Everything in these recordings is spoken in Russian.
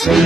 You're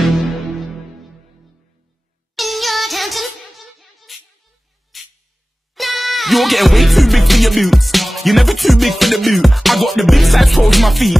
getting way too big for your boots. You're never too big for the boot. I got the big size toes my feet.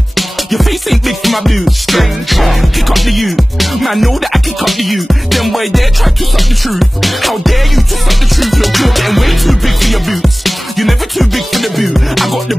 Your face ain't big for my boots. Kick up the you. Man, know that I kick up the you. Them boy dare try to suck the truth. How dare you to suck the truth? Look, you're getting way too big for your boots. You're never too big for the boot. I got the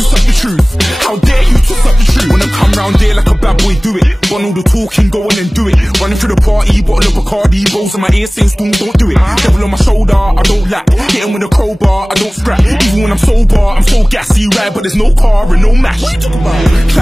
to suck the truth. How dare you to suck the truth? When I come round there like a bad boy, do it. Want all the talking, go on and do it. Running through the party, bottle of Bacardi, rolls in my ear saying spoon, don't do it. Devil on my shoulder, I don't lack. Hitting with a crowbar, I don't scrap. Even when I'm sober, I'm so gassy, right? But there's no car and no match. What you talk about?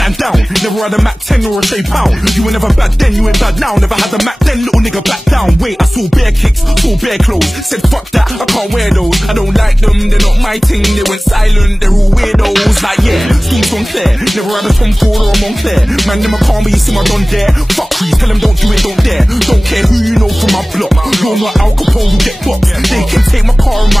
Never had a Mac 10 or a Shay Pound. You were never bad then, you ain't bad now. Never had a Mac 10, little nigga back down. Wait, I saw bare kicks, saw bare clothes. Said fuck that, I can't wear those. I don't like them, they're not my thing. They went silent, they're all weirdos. Like yeah, gone clear. Never had a Tom Ford or a Montclair. Man, them a calm, but you see my done there. Fuck crease, tell them don't do it, don't dare. Don't care who you know from my block. You're not Al Capone, you get boxed. They can take my car and my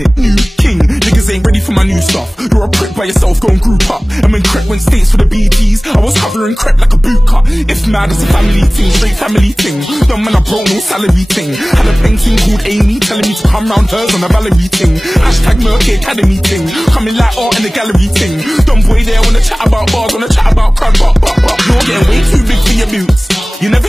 it, new king. Niggas ain't ready for my new stuff. You're a prick by yourself, go and group up. And when crep went states for the BTs, I was covering crep like a boot cut. If mad, it's a family thing, straight family thing. Dumb man, I broke no salary thing. Had a painting called Amy telling me to come round hers on a Valerie thing. Hashtag Murky Academy thing. Coming like art in the gallery thing. Dumb boy there wanna chat about bars, wanna chat about crud, but, but, but. You're getting way too big for your boots. You're never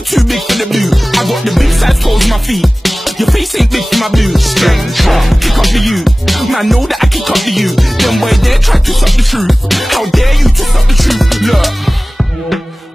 too big for the boot. I got the big size toes my feet. Your face ain't big for my boots. Kick up the you. Man, know that I kick up the you. Them boy there try to suck the truth. How dare you to suck the truth? Look,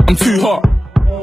I'm too hot.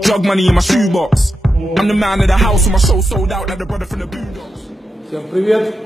Drug money in my shoebox. I'm the man of the house, and my show sold out like the brother from the Boondocks. Всем привет!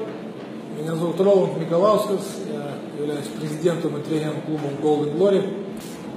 Меня зовут Роланд Николаускас, я являюсь президентом и тренером клуба Golden Glory.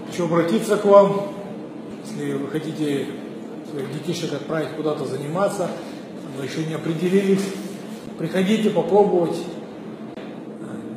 Хочу обратиться к вам, если вы хотите своих детишек отправить куда-то заниматься, вы еще не определились, приходите попробовать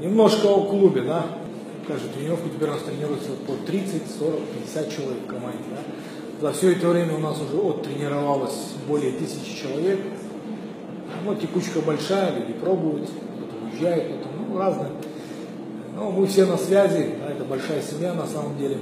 немножко о клубе, да, каждую тренировку теперь у нас тренируется по 30, 40, 50 человек в команде, да. За все это время у нас уже оттренировалось более тысячи человек. Ну, текучка большая, люди пробуют, кто-то уезжает, кто-то, ну, разное. Но мы все на связи, да, это большая семья на самом деле.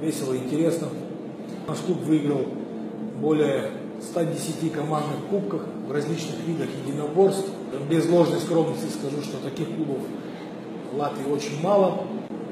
Весело, интересно. Наш клуб выиграл более 110 командных кубках в различных видах единоборств. Без ложной скромности скажу, что таких клубов в Латвии очень мало.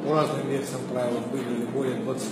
По разным версиям правил выиграли более 20,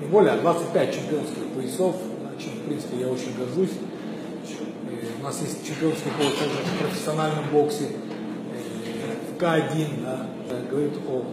не более, а 25 чемпионских поясов, чем, в принципе, я очень горжусь. И у нас есть чемпионский пояс также в профессиональном боксе, в К1, да, говорит о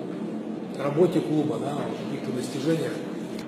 работе клуба, да, о каких-то достижениях.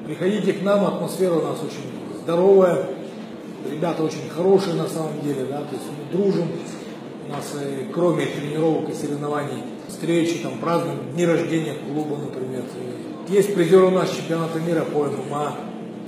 Приходите к нам, атмосфера у нас очень здоровая, ребята очень хорошие на самом деле, да, то есть мы дружим, у нас э, кроме тренировок и соревнований, встречи, там, празднуем дни рождения клуба, например. Есть призер у нас чемпионата мира по ММА,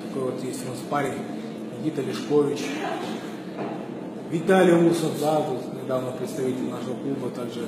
такой вот есть у нас парень, Никита Лешкович, Виталий Урсов, да, тут недавно представитель нашего клуба также.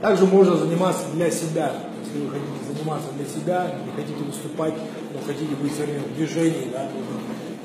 Также можно заниматься для себя, если вы хотите заниматься для себя, не хотите выступать, но хотите быть все время в движении, да,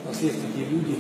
у нас есть такие люди,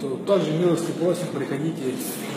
то также милости просим, приходите,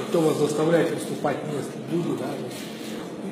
кто вас заставляет выступать, не буду, да.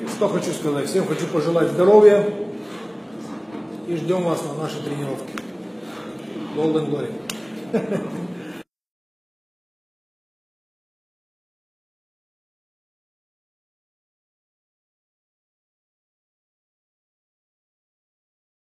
И что хочу сказать, всем хочу пожелать здоровья и ждем вас на нашей тренировке. Golden Glory.